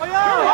Ayağ!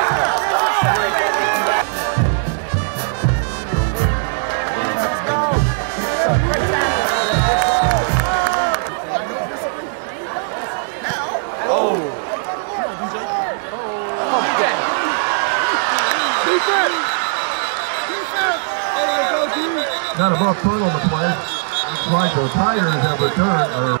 Not above Pearl on the play. Looks like the Tigers have returned. Or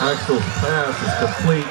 Axel's pass is complete.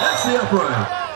That's the upright.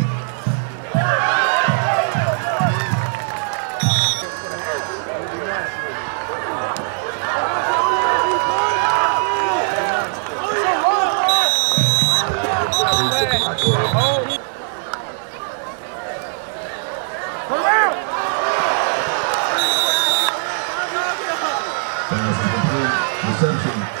Thank you.